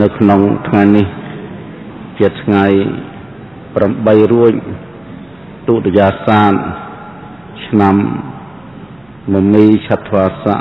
នៅក្នុងថ្ងៃនេះជាថ្ងៃ8រួចទុតិយាសានឆ្នាំមមីឆត្វាស័ក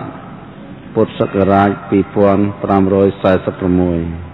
ពុទ្ធសករាជ2546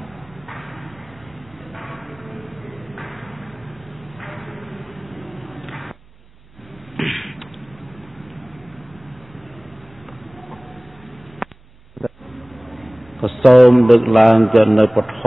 សូមលើកឡើងយកនៅពធ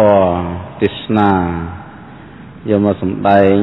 ទេសនាយកមកសម្ដែង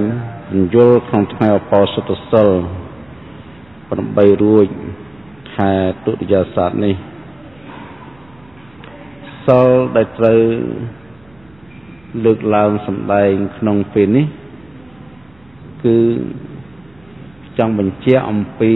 បញ្យលក្នុងថ្ងៃអបោសុតសិល8រួចខែទុតិយសាសនេះសិលដែលត្រូវលើកឡើងសម្ដែងក្នុងពេលនេះ គឺចង់បញ្ជាក់អំពី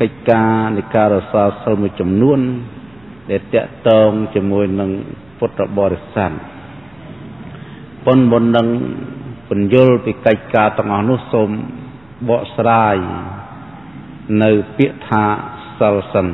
កិច្ចការនៃការរក្សាសិលមួយចំនួន ដែលតកតងជាមួយនឹងពុទ្ធបរិស័ទប៉ុនមុននឹងពន្យល់ពីកិច្ចការទាំងអស់នោះសូមបកស្រាយនៅពាក្យថាសិលសិន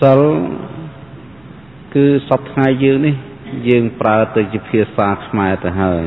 សិលគឺសពថ្ងៃយើងនេះ យើងប្រើទៅជាភាសាខ្មែរទៅហើយ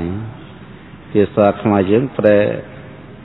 ភាសាខ្មែរយើងប្រែ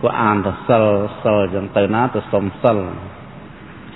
ក៏អានទៅសិលសិលចឹងទៅណាទៅសុំសិល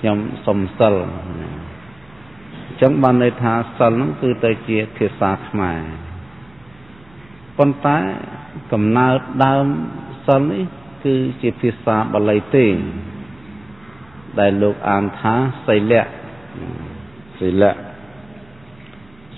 ខ្ញុំសុំសិលអញ្ចឹងបានន័យថាសិលហ្នឹងគឺទៅជាភាសាខ្មែរប៉ុន្តែកំណើតដើមសិលនេះគឺជាភាសាបាលីទេដែលលោកអានថាសីលៈសីលៈ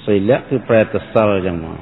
សីលៈគឺប្រែទៅសិលចឹងមក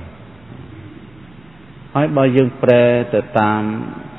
ហើយបើយើងប្រែទៅតាម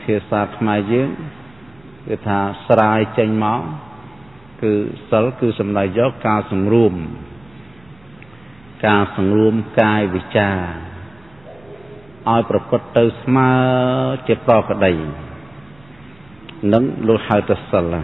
ភាសាខ្មែរយើងគឺថាស្រាយចេញមក គឺសិលគឺសំដៅយកការសង្រួម ការសង្រួមកាយវិចារឲ្យប្រព្រឹត្តទៅស្មើជាប្រក្តីនឹងលោកហៅទៅសិល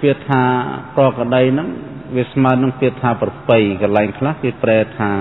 ពាក្យថាប្រក្តីហ្នឹងវាស្មើនឹងពាក្យថាប្របីកន្លែងខ្លះគេប្រែថា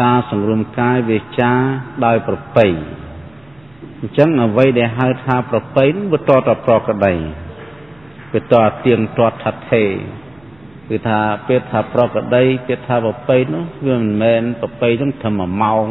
ការសង្រួមកាយវាចាដោយប្របី អញ្ចឹងអ្វីដែលហៅថាប្របីនោះវាតតប្រក្តីវាតទៀងទាត់ថាថេគឺថាពេលថាប្រក្តីពេលថាប្របីនោះវាមិនមែនប្របីនោះត្រឹម1ម៉ោង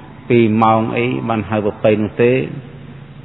2ម៉ោងអីបានហៅប្របីនោះទេ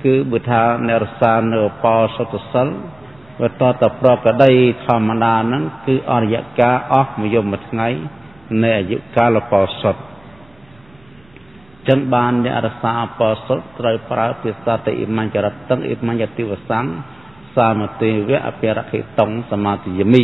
គឺបើថាអ្នករសានៅអបសុទ្ធសិលវាតតប្រក្តីធម្មតាហ្នឹងគឺអរិយកាអស់មួយយប់មួយថ្ងៃនៃអាយុកាលបោសុទ្ធ ចឹងបានអ្នករសាអបសុទ្ធត្រូវប្រើភាសាតិអិមញ្ចរតឹងអិមញ្ញតិវសੰសាមទេវៈអភិរខិតុងសមាទិយមិ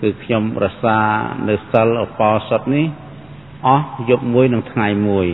គឺខ្ញុំរសានៅសិលអបសុទ្ធនេះអស់យប់មួយនិងថ្ងៃមួយ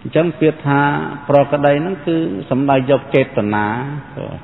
អញ្ចឹងពាក្យថាប្រកដីហ្នឹងគឺសំដៅយកចេតនា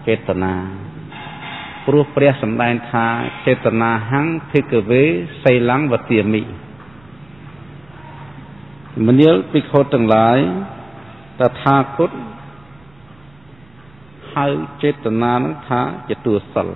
ចេតនាព្រោះព្រះសម្ដែងថាចេតនាហੰភិក្ខវេសីលੰវទាមិ មនាលភិក្ខុទាំងឡាយតថាគតហៅចេតនានឹងថាចតុសិល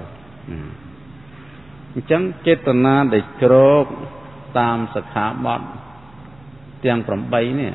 អញ្ចឹងចេតនាដែលជ្រោកតាមសខាបទទាំង8នេះ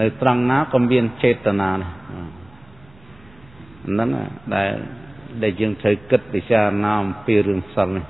នៅត្រង់ណាក៏មានចេតនានេះហ្នឹងដែលដែលយើងត្រូវគិតពិចារណាអំពីរឿងសិលនេះ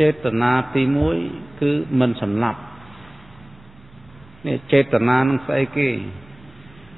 ចេតនាទី1គឺមិនសម្លាប់នេះចេតនានឹងស្អីគេ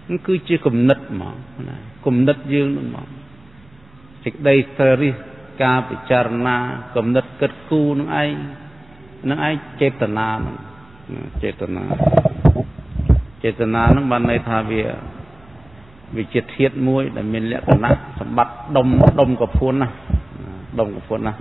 នឹងគឺជាគំនិតមកណាគំនិតយើងនឹងមកសេចក្តីត្ររិះការពិចារណាគំនិតគិតគូរនឹងឯងនឹងឯងចេតនានឹងចេតនាចេតនានឹងបានន័យថាវាវាជាធាតមួយដែលមានលក្ខណៈសម្បត្តិដុំដុំកពួនណាដុំកពួនណា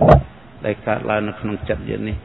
ដែលកើតឡើងនៅក្នុងចិត្តយើងនេះ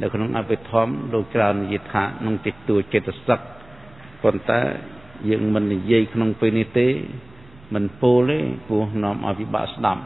នៅក្នុងអភិធម្មលោកច្រើននិយាយថាក្នុងចិត្តតួចិត្តសឹកប៉ុន្តែយើងមិននិយាយក្នុងពេលនេះទេ មិនពោលទេព្រោះនាំឲ្យពិបាកស្ដាប់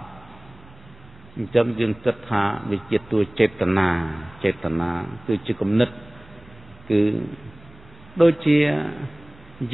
អញ្ចឹងយើងគិតថាវាជាតួចេតនាចេតនាគឺជាគំនិតគឺដូចជា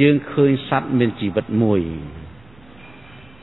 យើងឃើញសត្វមានជីវិតមួយ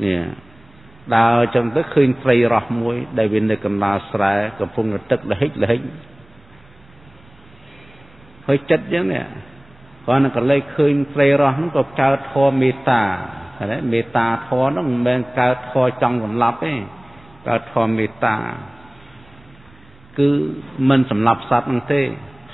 នេះ ដើរចឹងទៅឃើញត្រីរស់មួយ ដែលវានៅកណ្ដាលស្រែកំពុងទឹកលហិចលហិចហើយចិត្តចឹងនេះគាត់នឹងក៏លេចឃើញស្រីរស់ហ្នឹងក៏កើតធម៌មេត្តាតែមេត្តាធម៌ហ្នឹងមិនមែនកើតធម៌ចង់សម្លាប់ទេកើតធម៌មេត្តាគឺមិនសម្លាប់សត្វហ្នឹងទេ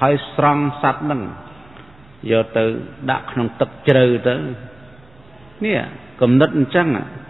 ហើយស្រង់សត្វហ្នឹងយកទៅដាក់ក្នុងទឹកជ្រៅទៅនេះគំនិតអញ្ចឹង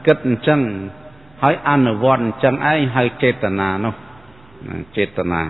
គិតអញ្ចឹង ហើយអនុវត្តអញ្ចឹងឯងហើយចេតនានោះចេតនា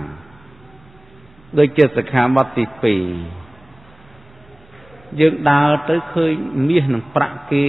ដូចជាសិក្ខាបទទី2យើងដើរទៅឃើញមាសនិងប្រាក់គេ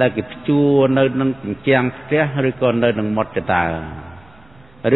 ដែលគេព្យួរនៅនឹងជញ្ជាំងផ្ទះឬក៏នៅនឹងមាត់ចតា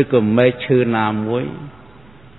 ឬក៏មេឃឈើណាមួយ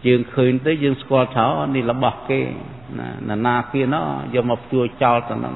យើងឃើញទៅយើងស្គាល់ថានេះរបស់គេណាណាគេណោះយកមកព្យួរចោលទៅនឹង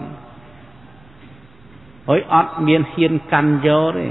ហើយអត់មានហ៊ានកាន់យកទេ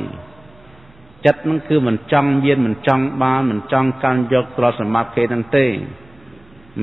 ចិត្តនឹងគឺមិនចង់មានមិនចង់បានមិនចង់កាន់យកទ្រព្យសម្បត្តិគេនឹងទេ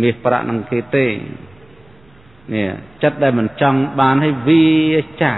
មាសប្រាក់នឹងគេទេនេះចិត្តដែលមិនចង់បានឲ្យវាចា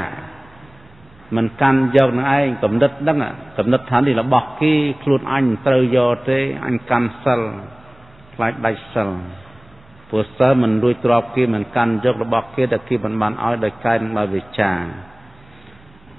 មិនកាន់យកនឹងឯងកំណត់ដឹងកំណត់ថានេះរបស់គេខ្លួនអញត្រូវយកទេអញកាន់សិលខ្លាចដាច់សិលព្រោះសិលមិនរួចទ្របគេមិនកាន់យករបស់គេដែលគេមិនបានឲ្យដោយកាយនិងដោយវាចា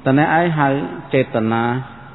តនេះឯងហៅចេតនា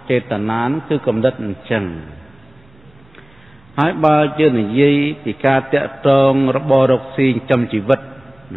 ចេតនាគឺកំណត់អញ្ចឹងហើយបើជានិយាយពីការតាក់ទងរបររកស៊ីចិញ្ចឹមជីវិត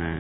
ណា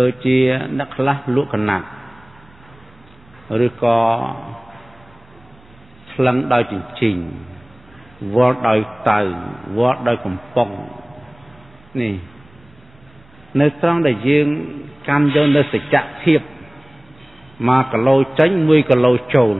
ដូចជាអ្នកខ្លះលក់កណាត់ឬក៏ឆ្លឹងដោយចិញ្ចិញវល់ដោយតៅវល់ដោយកំប៉ុងនេះ នៅត្រង់ដែលយើងកាន់យកនៅសច្ចភាព1គីឡូចេញ1គីឡូចូល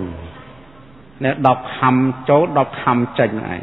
នេះ10ខំចូល10ខំចេញឯង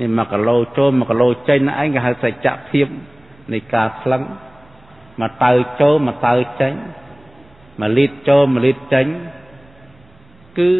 នេះ1គីឡូចូល1គីឡូចេញឯងគេហៅសច្ចភាពនៃការស្លឹងមកតៅចូលមកតៅចេញមួយលីត្រចូលមួយលីត្រចេញគឺ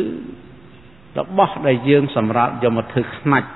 របស់ដែលយើងសម្រាប់យកមកធ្វើខ្នាច់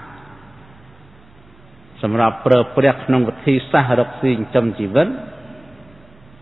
សម្រាប់ប្រើប្រាស់ក្នុងវិធីសាស្ត្ររកស៊ីចិញ្ចឹមជីវិត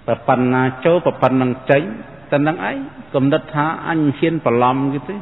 ប្រប៉ុណ្ណាចូលប្រប៉ុណ្ណឹងចេញតែនឹងឯងកំណត់ថាអញហ៊ានប្រឡំគេទេ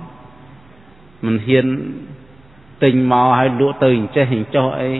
មិនហ៊ានទិញមកឲ្យលក់ទៅអញ្ចេះអញ្ចោះអី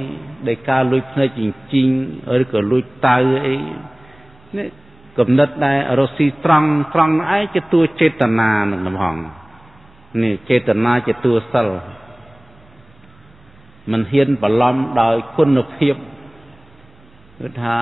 ដោយការលួចភ្នែកជីងជីងឬក៏លួចតៅអីនេះកំណត់ដែលរស់ស៊ីត្រង់ត្រង់ឯងជាតួចេតនានឹងកំហងនេះចេតនាជាតួសិល មិនហ៊ានបន្លំដោយគុណភាពគឺថា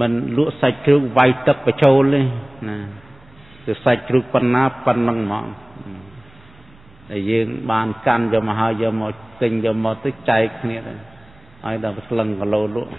មិនលក់សាច់ជ្រូកវាយទឹកបញ្ចូលទេណាគឺសាច់ជ្រូកប៉ុណ្ណាប៉ុណ្ណឹងហ្មងតែយើងបានកាន់យកមកហើយយកមកទិញយកមកទៅចែកគ្នាទៅឲ្យដល់ស្លឹងគីឡូលក់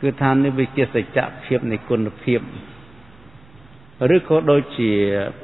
គឺថានេះវាជាសច្ចភាពនៃគុណភាពឬក៏ដូចជា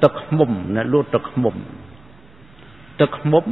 ទឹកខ្មុំអ្នកលក់ទឹកខ្មុំ ទឹកខ្មុំ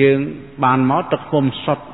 យើងបានមកទឹកខ្មុំសុទ្ធ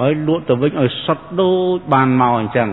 ហើយលក់ទៅវិញឲ្យសុទ្ធដូចបានមកអញ្ចឹង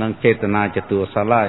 នឹងចេតនាចតុសលហើយ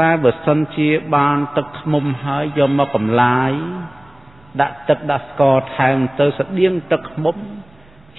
តែបើសិនជាបានទឹកខ្មុំហើយយកមកកំឡាយដាក់ទឹកដាក់ស្ករថែមទៅស្តៀងទឹកខ្មុំ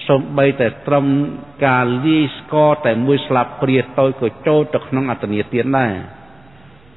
សំបីតែត្រឹមការលាយស្ករតែមួយស្លាបព្រាតូចក៏ចូលទៅក្នុងអត្តនីទានដែរ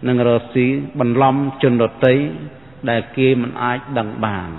នឹងរស់ស៊ីបន្លំជនរតី ដែលគេមិនអាចដឹងបាន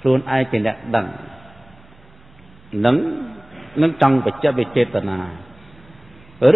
ខ្លួនឯងជាអ្នកដឹងនឹងនឹងចង់បច្ចៈវិចេតនា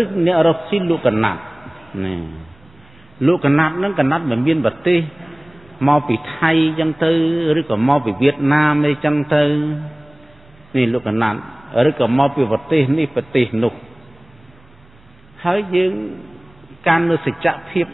ឬអ្នករកស៊ីលក់កណាត់នេះលក់កណាត់នឹងកណាត់មិនមានប្រទេសមកពីថៃអញ្ចឹងទៅឬក៏មកពីវៀតណាមអីចឹងទៅនេះលក់កណាត់ឬក៏មកពីប្រទេសនេះប្រទេសនោះហើយយើងកាន់នៅសច្ចភាព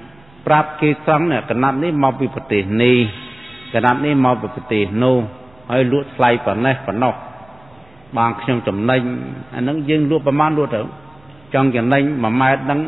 ប្រាប់គេត្រង់កណាត់នេះមកពីប្រទេសនេះកណាត់នេះមកពីប្រទេសនោះហើយលក់ថ្លៃប៉ុណ្ណេះប៉ុណ្ណោះបានខ្ញុំចំណេញអានឹងយើងលក់ប្រមាណលក់ទៅចង់ចំណេញ1ម៉ែត្រហ្នឹង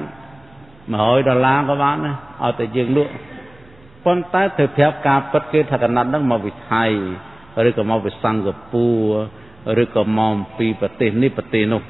100ដុល្លារក៏បានដែរឲ្យតែយើងលក់ប៉ុន្តែត្រូវប្រាប់ការពិតគេថាកណាត់ហ្នឹងមកពីថៃឬក៏មកពីសិង្ហបុរីឬក៏មកពីប្រទេសនេះប្រទេសនោះ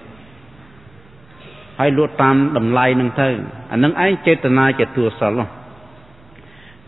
ហើយលក់តាមតម្លៃហ្នឹងទៅអានឹងឯងចេតនាជាទួសិល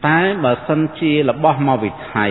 តែបើសិនជារបស់មកពីថៃ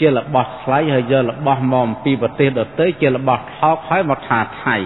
ជារបស់ថ្លៃហើយយករបស់មកអំពីប្រទេសដទៃជារបស់ថោកហើយមកថាថៃ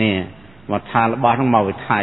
នេះមកថារបស់ហ្នឹងមកពីថៃ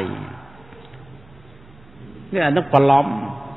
នេះអានឹងប្រឡំ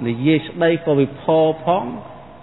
និយាយស្ដីក៏វិផោផង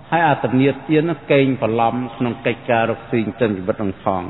ហើយអាតនីទាននោះកេងបន្លំក្នុងកិច្ចការរកស៊ីចិនជីវិតនឹងផង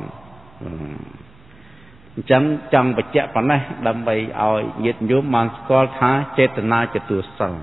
អញ្ចឹងចង់បញ្ជាក់ប៉ុណ្ណេះដើម្បីឲ្យញាតិញោមបានស្គាល់ថាចេតនាចតុសិល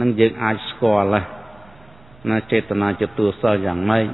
នឹងយើងអាចស្គាល់ហើយណាចេតនាចតុសិលយ៉ាងម៉េច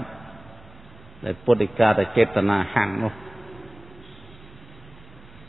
ដែលពុទ្ធិកាតែចេតនាហាំងនោះ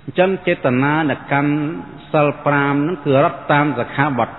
អញ្ចឹងចេតនានៅកាន់សិល5ហ្នឹងគឺរត់តាមសខាបទ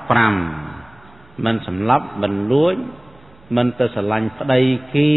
5មិនសម្លាប់មិនលួចមិនទៅស្រឡាញ់ប្តីគេ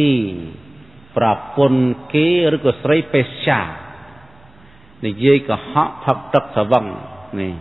ប្រពន្ធគេឬក៏ស្រីពេស្យានិយាយកុហកផឹកទឹកស្រវឹងនេះ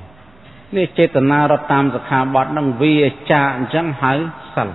នេះចេតនារត់តាមសខាបទហ្នឹងវាចាអញ្ចឹងហៅសិល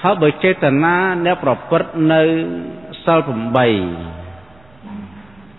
ហើយបើចេតនាអ្នកប្រព្រឹត្តនៅសិល8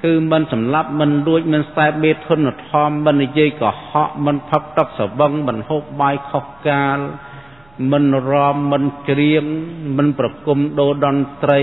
គឺមិនសម្លាប់មិនលួចមិនខ្សែបេធនធមមិននិយាយកុហកមិនផឹកទឹកសវឹងមិនហូបបាយខុសកាលមិនរំមិនច្រៀងមិនប្រគំដូរតន្ត្រី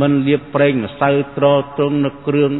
មិនលៀបប្រេងម្សៅត្រទ្រង់នៅគ្រឿង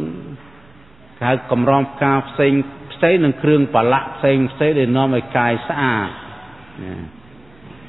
ហៅកំរងផ្កាផ្សេងផ្សេងនឹងគ្រឿងប្រឡាក់ផ្សេងផ្សេងដែលនាំឲ្យកាយស្អាត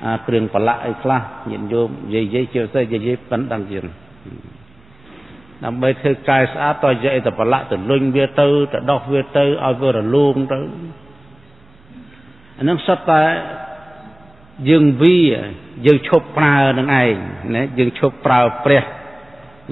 អាគ្រឿងប្រឡាក់អីខ្លះញាតិញោមនិយាយជាពិសេសនិយាយប៉ិនដឹងជាងដើម្បីធ្វើកាយស្អាតតនិយាយទៅប្រឡាក់ទៅលុញវាទៅទៅដោះវាទៅឲ្យវារលូងទៅអានឹងសុទ្ធតែយើងវាយើងឈប់ប្រើនឹងឯងណាយើងឈប់ប្រើព្រះ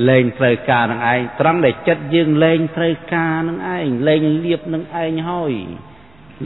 លែងត្រូវការនឹងឯងត្រង់ដែលចិត្តយើងលែងត្រូវការនឹងឯងលែងលៀបនឹងឯងហើយ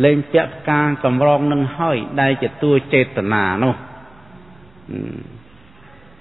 លែងពាក់ផ្កាកម្រងនឹងហើយដែលជាតួចេតនានោះ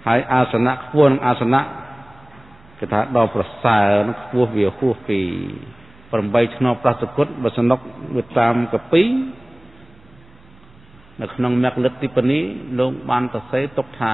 ហើយអាសនៈខ្ពស់នឹងអាសនៈគេថាដល់ប្រសើរនឹងខ្ពស់វាហួសពី8ឆ្នោប្រសគុតបើសនុកវាតាមកពីនៅក្នុងមគ្គលិតទីបនីលោកបានសរសេរទុកថា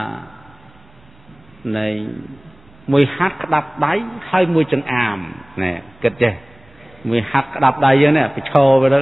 នៃ មួយហាត់ក្តាប់ដៃហើយមួយចង្អាមណែគិតចេះមួយហាត់ក្តាប់ដៃយើងនេះប្រឈរទៅ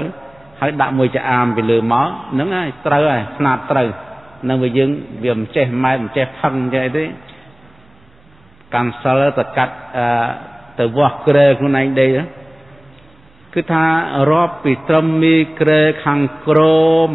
ហើយដាក់មួយចង្អាមពីលើមកហ្នឹងហើយត្រូវហើយស្នាតត្រូវនឹងវាយើងវាមិនចេះម៉ែមិនចេះផឹងចេះអីទេកាន់សិលទៅកាត់ទៅវាស់ក្រែខ្លួនឯងដេកគឺថារាប់ពីត្រឹមមីក្រែខាងក្រ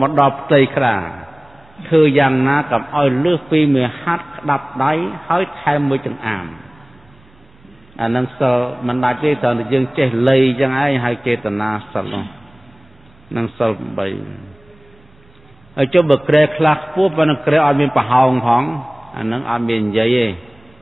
មកដល់ផ្ទៃក្រា ធ្វើយ៉ាងណាកុំឲ្យលើសពីមួយហាត់ក្តាប់ដៃហើយថែមមួយចង្អាមអានឹងសិលមិនដាច់ទេតើយើងចេះលៃចឹងឯងហើយចេតនាសិលនោះនឹងសិល8ហើយចុះបើក្រែខ្លះខ្ពស់ប៉ុន្តែក្រែអត់មានប្រហោងផងអានឹងអត់មាននិយាយទេ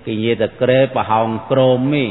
គេនិយាយតែក្រែប្រហោងក្រមទេ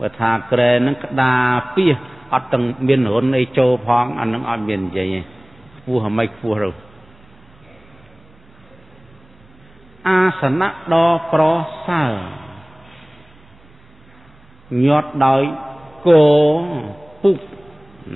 បើថាក្រែនឹងក្តារពីអត់ទាំងមានរុនអីចូលផងអានឹងអត់មាននិយាយទេខ្ពស់ហ្មងខ្ពស់ទៅ អាសនៈដ៏ប្រសើរញាត់ដោយគោពុក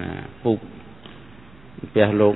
ណាពុកព្រះលោក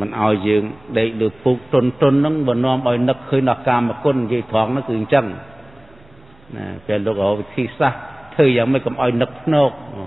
មិនឲ្យយើងដេកលើពុកតុនតុនហ្នឹងបើនាំឲ្យនឹកឃើញដល់កាមគុណនិយាយត្រង់ហ្នឹងគឺអញ្ចឹងណាពេលលោករកវិធីសាស្ត្រធ្វើយ៉ាងម៉េចកុំឲ្យនឹកភ្នែកអ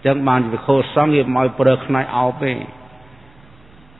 ញ្ចឹងបានវិខោសង្ឃវាមិនឲ្យប្រើខ្នាយអោបទេ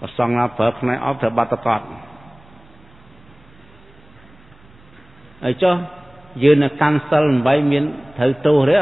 បើសង្ឃណាប្រើខ្នាយអោបត្រូវបាត់តកត់ ហើយចុះយើងនៅកាន់សិល8មានត្រូវទោសទេ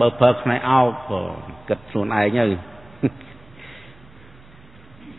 បើប្រើខ្នាយអោបគិតខ្លួនឯងទៅ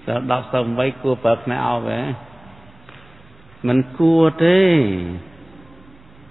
សិល10សិល8គួរប្រើខ្នាយអោបហ៎មិនគួរទេ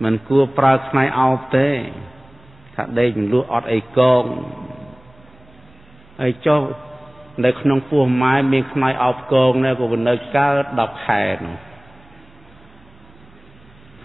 មិនគួរប្រើខ្នៃអោបទេថាដេកលក់អត់អីកងហើយចុះនៅក្នុងពោះម៉ែមានខ្នៃអោបកងនេះក៏នៅកើត10ខែនោះ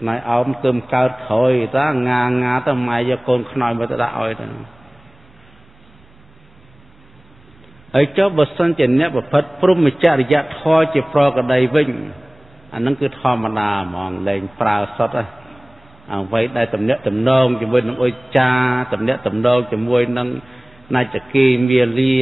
ខ្នៃអោបគឺមកើតក្រោយតាងាងាទៅម៉ែយកកូនខ្នើយមកទៅដាក់ឲ្យទៅហើយចុះបើសិនជាអ្នកប្រព្រឹត្តព្រមចរិយធម៌ជាប្រកដីវិញអានឹងគឺធម្មតាហ្មងលែងប្រើសុទ្ធហ្នឹងអ្វីដែលតំណាក់តំណងជាមួយនឹងអុចាតំណាក់តំណងជាមួយនឹងណាចគីមាលា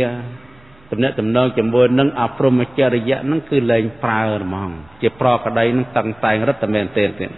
តំណាក់តំណងជាមួយនឹងអព្រមចរិយៈហ្នឹងគឺលែងប្រើហ្មងជាប្រកដីនឹងតឹងតែងរឹតតែមែនទេទៀត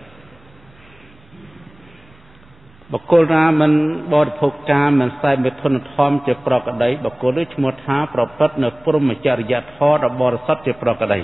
បកគលណាមិនបរិភោគកាមមិនខ្សែមេធនធមជាប្រកដីបកគលនេះឈ្មោះថាប្រព្រឹត្តនៅព្រមចរិយធម៌របស់បរិសុទ្ធជាប្រកដី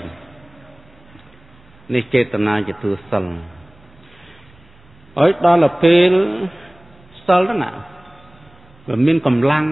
នេះចេតនាជាទូសិលហើយដល់ពេលសិលហ្នឹងវាមានកម្លាំង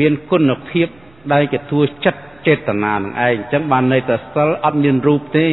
មានគុណភាពដែលជាទួចិត្តចេតនានឹងឯងអញ្ចឹងបានន័យថាសិលអត់មានរូបទេ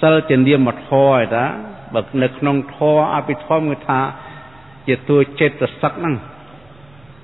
សិលជានាមធម៌ឯតា បើនៅក្នុងធម៌អភិធម្មគឺថា ជាតួចិត្តសឹកហ្នឹង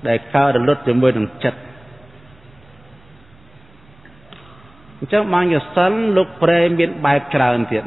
ដែលកើតរលត់ជាមួយនឹងចិត្តអញ្ចឹងបានយសិលលោកប្រែមានបែបច្រើនទៀត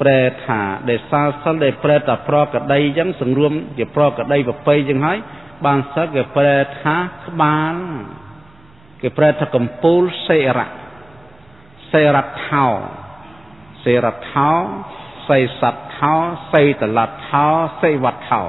ប្រែថាដែលសាលសិលដែលប្រែតាប្រកដីអញ្ចឹងសង្រួមជាប្រកដីប្រពៃអញ្ចឹងហើយបានសិលគេប្រែថាក្បាលគេប្រែថាកំពូលសេរៈសេរថោសេរថោ សីសត្ថោសីតលថោសីវត្ថោ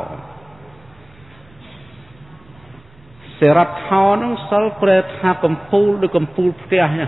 សេរថោនឹងសិលប្រែថាកំពូលដូចកំពូលផ្ទះណា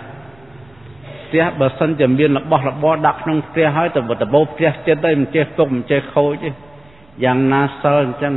ផ្ទះបើសិនជាមានរបស់របរដាក់ក្នុងផ្ទះហើយទៅដបោផ្ទះចិត្តទៅមិនចេះទុកមិនចេះខូចទេយ៉ាងណាសិលអញ្ចឹង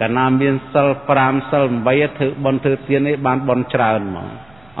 កាលណាមានសិល5សិល8ធ្វើបន់ធ្វើទាននេះបានបន់ច្រើនហ្មង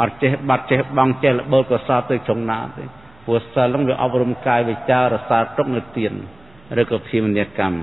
អត់ចេះបាត់ចេះបង់ចេះលបោកសលទៅចុងណាទេ ព្រោះសិលហ្នឹងវាអប់រំកាយវិចាររសាទុកនៅទានឬក៏ភិមនិកម្ម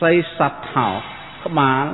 សីសត្វថោក្បាល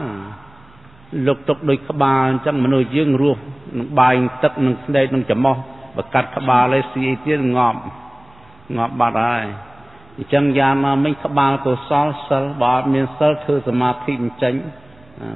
លោកទុកដូចក្បាលអញ្ចឹងមនុស្សយើងរស់នឹងបាយទឹកនឹងស្ដែកនឹងច្រមុះបើកាត់ក្បាលឲ្យស៊ីអីទៀតងាប់ងាប់បាត់ហើយអញ្ចឹងយ៉ាងណាមិញក្បាលកុសលសិលបើអត់មានសិលធ្វើសមាធិមិនចេញ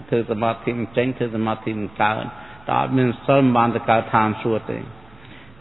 ធ្វើសមាធិមិនចេញធ្វើសមាធិមិនកើតតើអត់មានសិលមិនបានទៅកើតឋានសួគ៌ទេ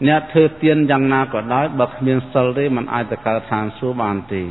អ្នកធ្វើទានយ៉ាងណាក៏ដោយបើគ្មានសិលទេมันអាចទៅកើតឋានសួគ៌បានទេ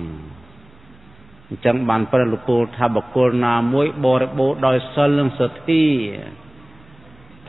អញ្ចឹងបានព្រះលោកពលថាបុគ្គលណាមួយបរិបូរដោយសិលនិងសទ្ធា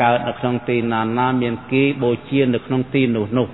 កើតនៅក្នុងទីណាណាមានគេបូជានៅក្នុងទីនោះនោះ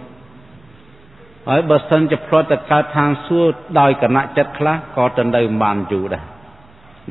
ហើយបើសិនជាផ្លាត់ទៅកើតឋានសួគ៌ដោយគណៈចិត្តខ្លះក៏ទៅនៅមិនបានយូរដែរ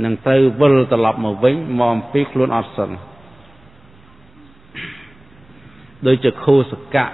នឹងត្រូវវិលត្រឡប់មកវិញមកអំពីខ្លួនអត់សិន ដូចជាខូសកៈ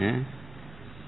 ណា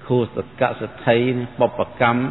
ខូសកៈសទ្ធិបបកម្ម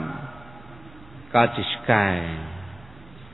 កើតជាឆ្កែ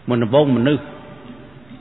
មុនដំបូងមនុស្ស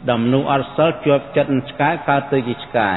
ដល់មនុស្សអត់សិលជាប់ចិត្តនឹងឆ្កែកើតទៅជាឆ្កែ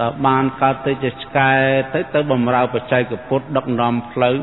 ដល់បានកើតទៅជាឆ្កែទៅទៅបំរើបច្ចេកពុទ្ធដឹកនាំផ្លូវ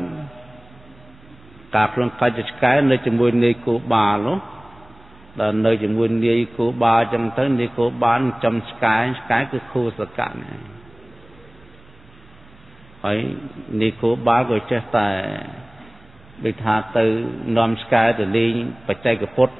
ការខ្លួនកើតជាឆ្កែនៅជាមួយនាយគោបាលនោះ ដល់នៅជាមួយនាយគោបាលអញ្ចឹងទៅនាយគោបាលចំឆ្កែឆ្កែគឺគូសកៈនេះហើយនាយគោបាលក៏ចេះតែដូចថាទៅនាំឆ្កែទៅលេងបច្ចេកពុទ្ធ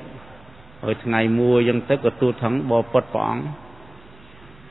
ហើយថ្ងៃមួយអញ្ចឹងទៅក៏ទូលថងបបពុទ្ធព្រះអង្គ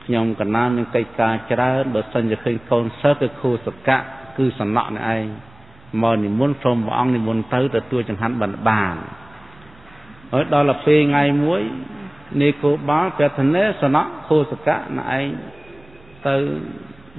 ខ្ញុំកណាមានកិច្ចការច្រើនបើសិនជាឃើញកូនសិស្សគឺគូសកៈគឺសំណក់នេះឯងមកនិមន្តសូមព្រះអង្គនិមន្តទៅទទួលចង្ហាន់បានបាន ហើយដល់ពេលថ្ងៃមួយនេកោបាលប្រធានេសនៈគូសកៈណឯងទៅ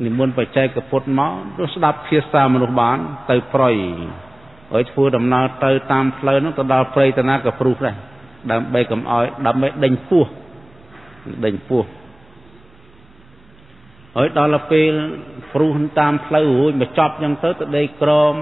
និមន្តបច្ចេកពុទ្ធមកទៅស្ដាប់ភាសាមនុស្សបាន ទៅប្រយហើយធ្វើដំណើរទៅតាមផ្លូវនោះទៅដល់ព្រៃតាណាក៏ព្រុសដែរដើម្បីកុំឲ្យដើម្បីដេញពោះដេញពោះហើយដល់ពេលព្រុសតាមផ្លូវរួចមកចប់ចឹងទៅទៅដេកក្រម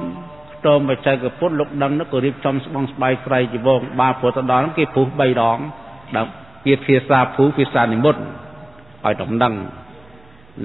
ខ្ទមបច្ចេកពុទ្ធលោកដឹងនោះក៏រៀបចំស្បង់ស្បែកស្រ័យជីវងបាព្រោះទៅដល់គេព្រុស3ដងដល់ពាក្យភាសាភូភាសានិមិត្តឲ្យដំណឹង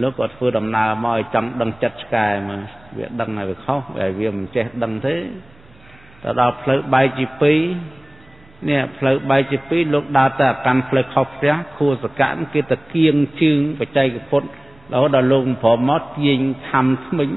លោកក៏ធ្វើដំណើរមកឲ្យចង់ដឹងចិត្តឆ្កែមកវាដឹងហើយវាខុសហើយវាមិនចេះដឹងទេទៅដល់ផ្លូវបែកជាពីរនេះផ្លូវបែកជាពីរលោកដើរទៅអាកាន់ផ្លូវខុសផ្ទះខួសកៈគេទៅគៀងជើងបច្ចេកពុទ្ធរហូតដល់លោកព្រមមកទាញខំថ្មិញ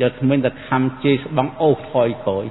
យកថ្មិញទៅខំជេរស្បង់អូសថយក្រោយ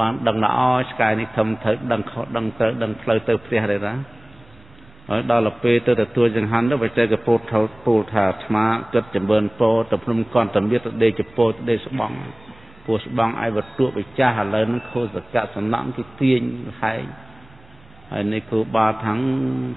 បានដឹងល្អឆ្កែនេះធំត្រូវដឹងខុសដឹងត្រូវដឹងផ្លូវទៅផ្ទះដែរណាហើយដល់ទៅពេលទៅទទួលចង្ហាន់ទៅបច្ចេកពុទ្ធថោពូលថាអាត្មាគិតចម្រើនពោទៅភ្នំកន្តមៀតទៅដេកចពោទៅដេកស្បង់ពោះស្បង់ឯវតុបិចាស់ឥឡូវហ្នឹងខូសកៈសំណងគេទាញហែងហើយនេះគ្រូបាថាំង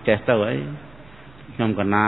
ចេះទៅអីខ្ញុំកណា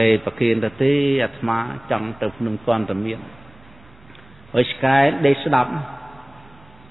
ដេប្រគៀនទៅទេអាត្មាចង់ទៅភ្នំកន្តមៀត ហើយឆ្កែដេកស្ដាប់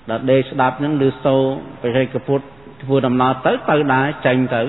ដល់ដេកស្ដាប់ហ្នឹងឮសូរបរិយាកពុទ្ធធ្វើដំណើរទៅទៅដែរចេញទៅ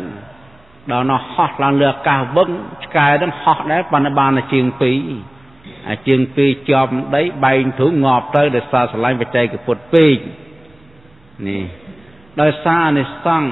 ដល់នោះហោះឡើងលើអាកាសវឹងឆ្កែហ្នឹងហោះដែរប៉ុន្តែបានតែជាងពីរអាជាងពីរជាប់ដីបែងទ្រូងងាប់ទៅដោយសារស្រឡាញ់បច្ចេកពុទ្ធពេកនេះដោយសារអនិសង្ឃ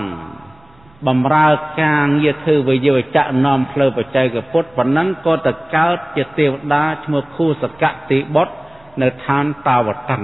បំរើការងារធ្វើវិយោចៈនាំផ្លូវបច្ចេកពុទ្ធប៉ុណ្ណឹងក៏ទៅកើតជាទេវតាឈ្មោះខូសកតិបុត្រ នៅឋានតាវតੰ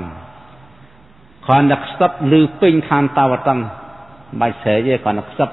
គ្រាន់តែខ្សឹបឬពេញឋានតាវតੰមិនបាច់ស្រែកទេគ្រាន់តែខ្សឹប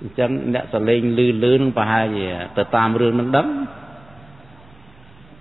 អញ្ចឹងអ្នកសលេងលឺលឺនឹងប្រហែលជាទៅតាមរឿងនឹងដឹង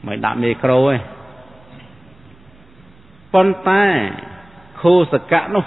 មិនដាក់មីក្រូទេប៉ុន្តែខូសកៈនោះ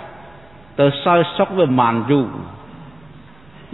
ទៅសោយសុកវាមិនយូរ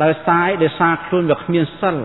ដោយសារដោយសារខ្លួនវាគ្មានសិល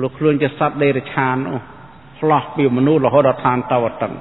លោកខ្លួនជាសត្វដេរឆាននោះ ឆ្លោះពីមនុស្សរហូតដល់ឋានតវតឹង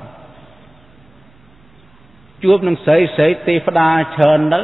ជួបនឹងស្រីស្រីទេវតាច្រើនទៅ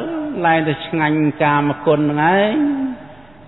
ឡើងទៅឆ្ងាញ់កាមគុណហ្នឹងឯង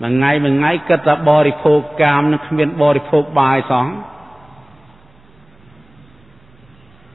មួយថ្ងៃមួយថ្ងៃគិតថាបរិភោគកាមនឹងគ្មានបរិភោគបាយសោះ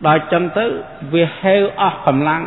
ដល់ចឹងទៅវាហេវអស់កម្លាំង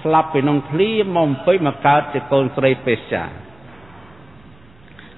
ស្លាប់ពីក្នុងភ្លៀមកអំពេចមកកើតជាកូនស្រីពេសា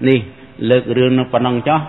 នេះលើករឿងនឹងប៉ុណ្ណឹងចុះ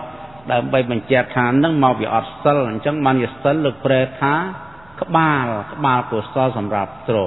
ដើម្បីបញ្ជាក់ថានឹងមកពីអត់សិលអញ្ចឹងបានជាសិលលើកប្រែថាក្បាលក្បាលកុសលសម្រាប់ទ្រ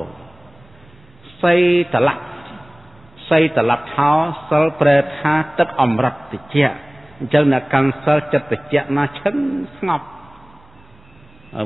សីតលៈសីតលៈថោសិលប្រែថាទឹកអមរិតតិចអញ្ចឹងអ្នកកាន់សិលចិត្តតិចណាឈឹងស្ងប់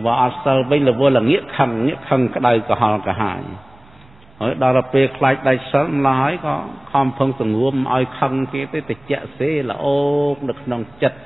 បើអត់សិលវិញរវល់ងាកខឹងងាកខឹងក្តៅក្រហល់ក្រហាយហើយដល់ពេលខ្លាចដាច់សិលម្ល៉េះហើយក៏ខំភឹងសងួមឲ្យខឹងគេទៅតិចសេល្អោកនៅក្នុងចិត្ត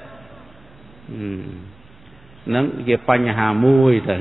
នឹងជាបញ្ហាមួយទៅ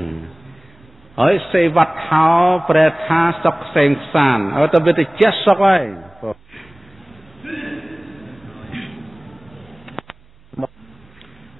ហើយសេវត្តថោប្រែថាសុខខ្សែងខ្សានហើយទៅវាទៅចេះសុខហើយ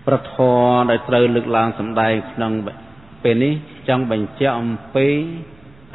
ប្រធរដែលត្រូវលើកឡើងសម្ដែងក្នុងពេលនេះចង់បញ្ជាក់អំពី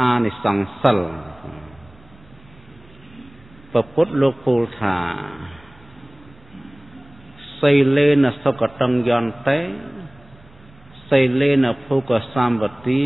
អានិសង្សសិលពពុទ្ធលោកពោលថា សីលេនសុគតងយន្តេសីលេនភូកសម្បទា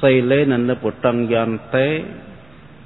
សីលេននិពុតងយន្តេ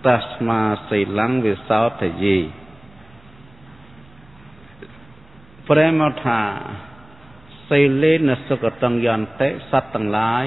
តស្មាសីលੰវិសោទយីព្រមថាសីលេនសុគតងយន្តេសត្វទាំងឡាយ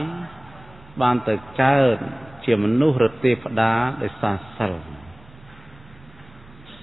បានទៅកើតជាមនុស្សឬទេវតាដោយសារសិល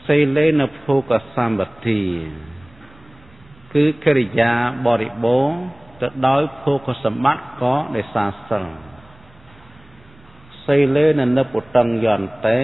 សីលេនភូកសម្បទា គឺកិរិយាបរិបូរណ៍ទៅដោយភោគសម្បត្តិក៏ដោយសារសិលសីលេននិពុតងយន្តេ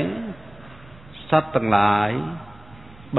សត្វទាំងឡាយ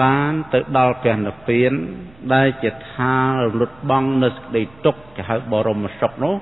បានទៅដល់ព្រះនិព្វាន ដែលជាថារលត់បងនៅសេចក្តីទុក្ខគេហៅបរមសុខនោះ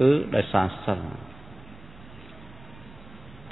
គឺដោយសារសិល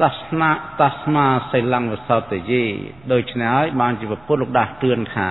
តស្នាតស្មាសិលੰវសតយេដូច្នេះហើយបានជាពុទ្ធលោកដាស់តឿនថា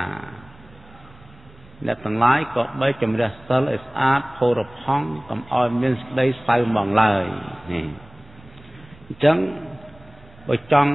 អ្នកទាំងឡាយក៏បីជំរះសិលឲ្យស្អាតផូរផង់កុំឲ្យមានសេចក្តីសៅហ្មងឡើយនេះអញ្ចឹងបើចង់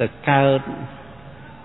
ទៅកើត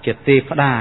ជាទេវតា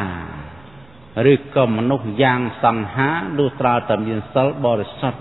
ឬក៏មនុស្សយ៉ាងសង្ហាលុះត្រាតែមានសិលបរិសុទ្ធ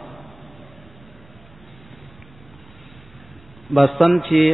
បើសិនជា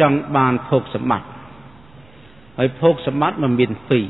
ចង់បានភោគសម្បត្តិហើយភោគសម្បត្តិมันមានពីរ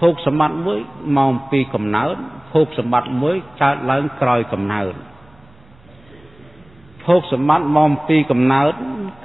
ភោគសម្បត្តិមួយមកពីកំណើតភោគសម្បត្តិមួយកើតឡើងក្រោយកំណើតភោគសម្បត្តិមកពីកំណើត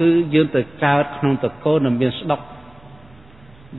គឺយើងទៅកើតក្នុងតកូលដែលមានស្ដុក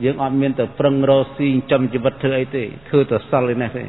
យើងអត់មានទៅប្រឹងរកស៊ីចិញ្ចឹមជីវិតធ្វើអីទេធ្វើតែសិលឯនេះទេ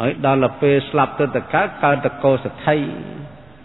ហើយដល់ពេលស្លាប់ទៅតកើតកើតតកោសទ្ធិ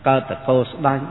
កើតតកោស្ដាច់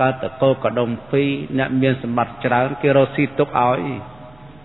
កើតតកោកដុំពីរអ្នកមានសម្បត្តិច្រើនគេរកស៊ីទុកឲ្យ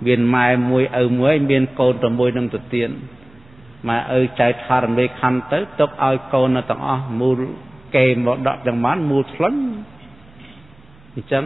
មានម៉ែមួយឪមួយ មានកូនតែមួយនឹងទៅទៀនម៉ែឪចៅថារំលែកខណ្ឌទៅទុកឲ្យកូននៅទាំងអស់មូលគេមកដកទាំងបានមូលឆ្លុញអញ្ចឹង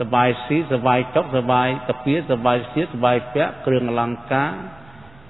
សបាយស៊ីសបាយចុកសបាយតាពីសបាយសៀសបាយពាក់គ្រឿងអលង្ការ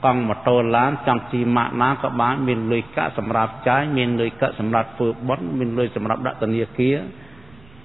កង់ម៉ូតូឡានចង់ជីម៉ាក់ណាក៏បានមានលុយកាក់សម្រាប់ចាយមានលុយកាក់សម្រាប់ធ្វើបុណ្យមានលុយសម្រាប់ដាក់ធនាគារ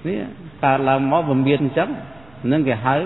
នេះកើតឡើងមកវាមានអញ្ចឹងនឹងគេហៅ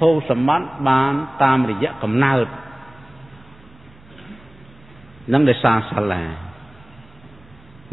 ភោគសម្បត្តិបានតាមរយៈកំណើតនឹងដោយសារសាលា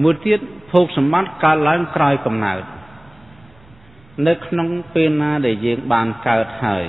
មួយទៀតភោគសម្បត្តិកើតឡើងក្រោយកំណើតនៅក្នុងពេលណាដែលយើងបានកើតហើយ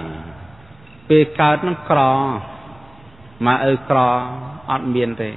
ពេលកើតនឹងក្រមកឪក្រអត់មានទេ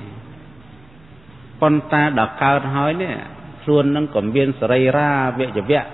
ប៉ុន្តែដល់កើតហើយនេះខ្លួននឹងក៏មានសរីរាវយវៈ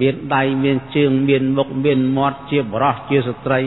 មានដៃមានជើងមានមុខមានមាត់ជាបរោះជាស្ត្រី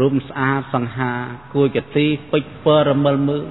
រូបស្អាតសង្ហាគួរជាទីពេចពើរមិលមើល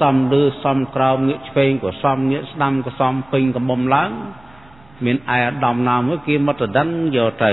សំលឺសំក្រោមងាកឆ្វេងក៏សំងាកស្ដាំក៏សំពេញកំមុំឡើងមានឯអាដាមណាមួយគេមកដណ្ដឹងយកទៅ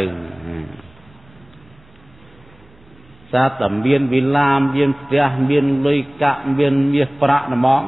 សាតែមានវិឡាមមានផ្ទះមានលុយកាក់មានមាសប្រាក់ហ្មង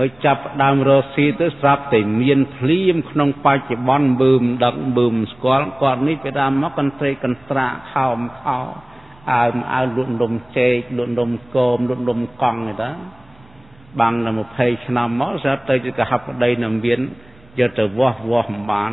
ឲ្យចាប់ដើមរស់ស៊ីទៅស្រាប់តែមានភ្លាមក្នុងបច្ចុប្បន្នបឺមដឹកបឺមស្គាល់គាត់នេះពីដើមមកកន្ត្រេកកន្ត្រាខោមខោអើមអើលក់នំចេកលក់នំគោមលក់នំកង់នេះតាបាំងដល់20ឆ្នាំមកស្រាប់ទៅជាកហបដីនៅមានយកទៅវាស់វាស់មិនបាន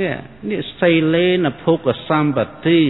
នេះនេះសីលេនភោគសម្បត្តិ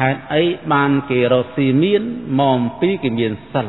ហេតុអីបានគេរកស៊ីមានមកអំពីគេមានសិល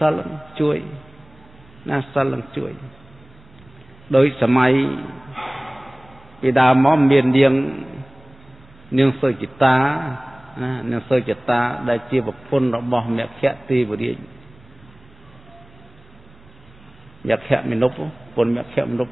សិលជួយ ណាសិលជួយដោយសម័យពីដើមមកមាននាងនាងសុចិតាណានាងសុចិតាដែលជាប្រពន្ធរបស់មគ្គទីវរាជយក្ខមនុបពុនមគ្គមនុប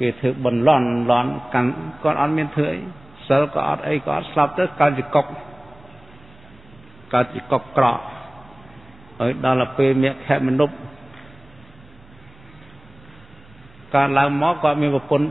គេធ្វើបន្លន់លន់កាន់គាត់អត់មានធ្វើអីសិលក៏អត់អីក៏អត់ស្លាប់ទៅកើតជាកុកកើតជាកុកក្រក់ ហើយដល់ពេលមគ្គមនុបកើតឡើងមកគាត់មានប្រពន្ធ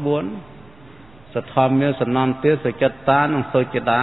4សធម្មមានសណន្ទាសុចិត្តតានិងសុចិត្តតា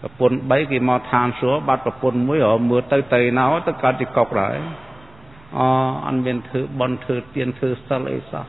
ប្រពន្ធ3គេមកឋានសួរបាត់ប្រពន្ធមួយរមើលទៅទៅណោទៅកើតជាកុកហើយអអត់មានធ្វើបន់ធ្វើទៀនធ្វើសិលអីសោះ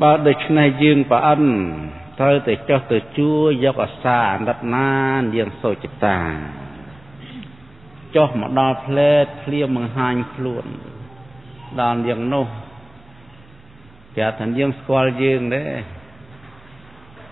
បើដូច្នេះយើងប្រអិនត្រូវតែចុះទៅជួយកអាសាអណិតណានាងសុចិត្តតា ចុះមកដល់ផ្លែតភ្លៀមបង្ហាញខ្លួនដល់នាងនោះគេថានាងស្គាល់យើងទេ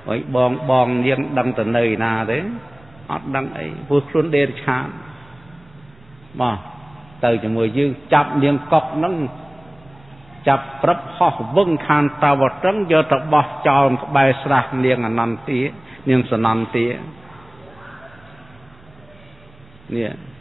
អុយបងបងនាងដឹងទៅនៅណាទេអត់ដឹងអីព្រោះខ្លួនដេរឆានមកទៅជាមួយយើងចាប់នាងកុកហ្នឹងចាប់ព្រឹបហោះវឹងខានតាវត្រឹងយកទៅបោះចោលក្បែរស្រះនាងអនន្ទានាងសនន្ទានេះ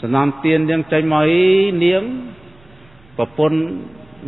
សនន្ទានាងចេញមកអីនាងប្រពន្ធ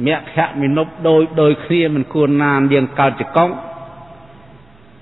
មគ្គមិនុបដោយដោយគ្នាមិនគួរណានាងកើតចកង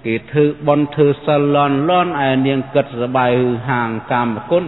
គេធ្វើបន់ធ្វើសិលលន់លន់ឯនាងគិតសបាយហឺហាងកាមគុណ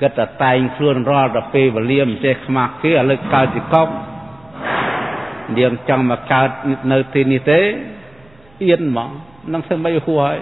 គិតតែតែងខ្លួនរាល់តែពេលវេលាមិនចេះខ្មាស់គេឥឡូវកើតជាកប់នាងចង់មកកើតនៅទីនេះទេអៀនហ្មងនឹងធ្វើមិនហួរហើយ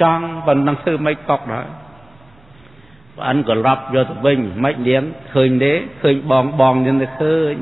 ចង់ប៉ុណ្ណឹងធ្វើមិនកុកដែរ បានក៏រាប់យកទៅវិញមិននាងឃើញទេឃើញបងបងនឹងទៅឃើញ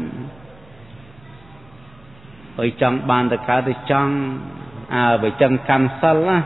ហើយចង់បានទៅកើតទៅចង់អើបើចឹងកាន់សិលណា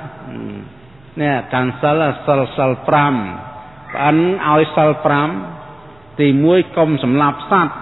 នេះកាន់សិលសិលសិល5ប្អិនឲ្យសិល5ទី1កុំសម្លាប់សត្វ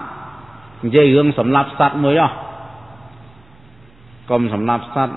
និយាយរឿងសម្លាប់សត្វមួយអោះកុំសម្លាប់សត្វ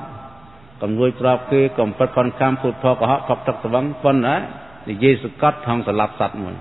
កុំលួចប្រាប់គេកុំពិតខនកម្មពុទ្ធភកុហកកប់ទឹកស្វឹងប៉ុន្តែ និយាយសកត់ថងសម្លាប់សត្វមួយ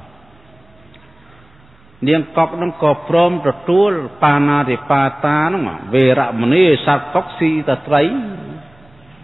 នាងកុកនឹងក៏ព្រមទទួលបាណាតិបាតានោះវេរមណីសត្វកុកស៊ីតត្រី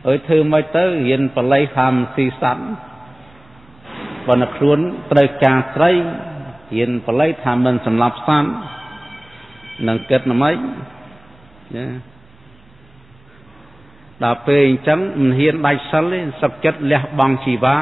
អើយធ្វើមិនទៅរៀនបល័យហាមស៊ីសត្វបើនៅខ្លួនត្រូវការត្រីរៀនបល័យថាមិនសម្លាប់សត្វនឹងគិតណាម៉េចណាដល់ពេលអញ្ចឹងមិនហ៊ានដាច់សិលទេសឹកចិត្តលះបង់ជីវា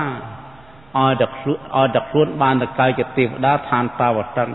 ឲ្យតែខ្លួនឲ្យតែខ្លួនបានទៅកាយជាទេវតាឋានតាវតឹង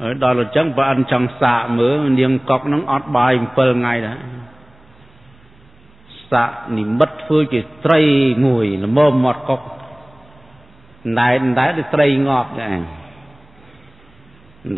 ហើយដល់អញ្ចឹងបើអិនចង់សាកមើលនាងកុកនឹងអត់បាយ7ថ្ងៃដែរសាកនិមិត្តធ្វើជាត្រីមួយល្មមមាត់កុកណែតណែតទៅត្រីងាប់ដែរ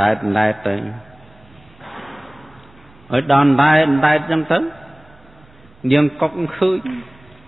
ណែតណែតទៅហើយដល់ណែតណែតអញ្ចឹងទៅ នាងកុកឃើញ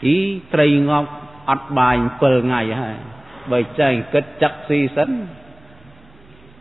អីត្រីងាប់អត់បាយ7ថ្ងៃហើយបើចែងគិតចាក់ស៊ីសិន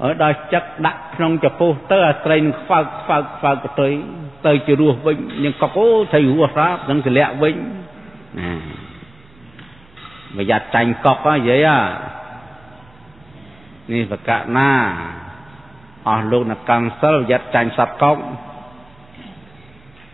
ហើយដល់ចឹកដាក់ក្នុងចពុះទៅអាត្រីនឹងខ្វើកខ្វើកខ្វើកកតុយទៅជារស់វិញនាងកុកអូត្រូវរស់ស្រាប់នឹងទម្លាក់វិញណាប្រយ័ត្នចាញ់កុកហ៎យាយហ៎នេះបកណាអស់លោកអ្នកកម្មសិលប្រយ័ត្នចាញ់សត្វកុក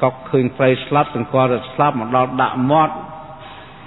កុកឃើញត្រីស្លាប់សង្កល់តែស្លាប់មកដល់ដាក់មាត់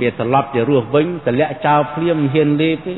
វាត្រឡប់ជារស់វិញទម្លាក់ចោលភ្លាមហ៊ានលេបទេ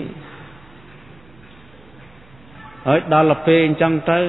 ហើយដល់ពេលអញ្ចឹងទៅ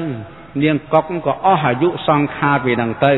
នាងកុកក៏អស់អាយុសង្ខារពីនឹងទៅ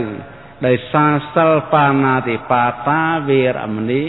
ដោយសារសិលបាណាតិបាតាវេរមណី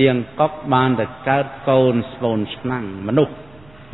នាងកុកបានទៅកើតកូនស្មូនឆ្នាំងមនុស្ស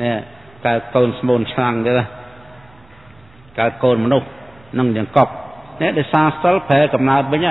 នេះកើតកូនស្មូនឆ្នាំងទេកើតកូនមនុស្សនឹងនាងកុក នេះដោយសារសិលប្រែកំណើតវិញ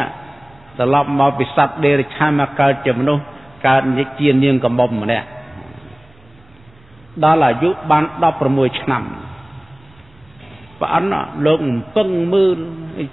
ត្រឡប់មកពីសត្វដេរឆានមកកើតជាមនុស្សកើតជានាងកំមុំម្នាក់ដល់អាយុបាន16ឆ្នាំព្រះអន្តលោកពឹងមើល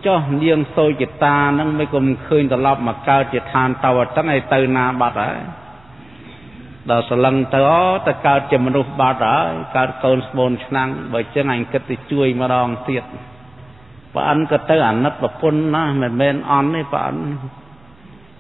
ចោះនាងសូចិតានឹងមិនគុំឃើញត្រឡប់មកកើតជាឋានតវតឹងឲ្យទៅណាបាត់ហើយដល់សលឹងទៅអូទៅកើតជាមនុស្សបាត់ហើយកើតកូនស្បូនឆ្នាំងបើចឹងអញគិតទៅជួយម្ដងទៀត ព្រះអិនក៏ទៅអាណិតប្រពន្ធណាមិនមែនអន់ទេព្រះអិន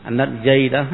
អាណិតយាយដែរ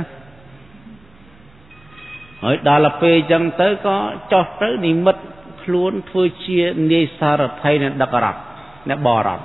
ហើយដល់ពេលអញ្ចឹងទៅក៏ចោះទៅនិមិត្តខ្លួនធ្វើជានាយសារថីនៃដឹករដ្ឋអ្នកបរត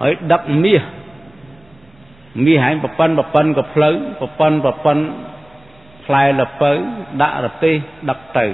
ហើយដឹកមាសមាសហែងប្រប៉ិនប្រប៉ិនក៏ផ្លូវប្រប៉ិនប្រប៉ិនផ្លែលពៅដាក់រទេសដឹកទៅ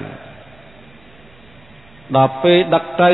ដល់ពេលដឹកទៅ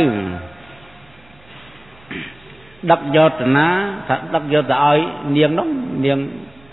ដឹកយកទៅណាថាដឹកយកទៅឲ្យនាងនោះនាង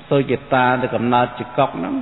សុចិតាទៅកំណើតជាកុកហ្នឹង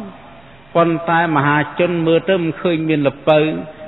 ប៉ុន្តែមហាជនមើលទៅមិនឃើញមានលពៅ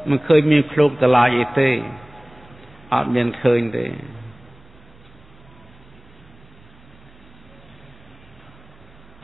មិនឃើញមានឃ្លោកតឡាយអីទេអត់មានឃើញទេ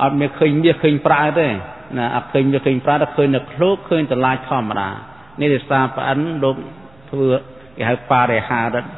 អត់មានឃើញមាសឃើញប្រាក់ទេណាអត់ឃើញមាសឃើញប្រាក់តែឃើញតែឃ្លោកឃើញតឡាយធម្មតានេះដោយសារប្រអិនលោកធ្វើគេហៅបរិហារិទ្ធ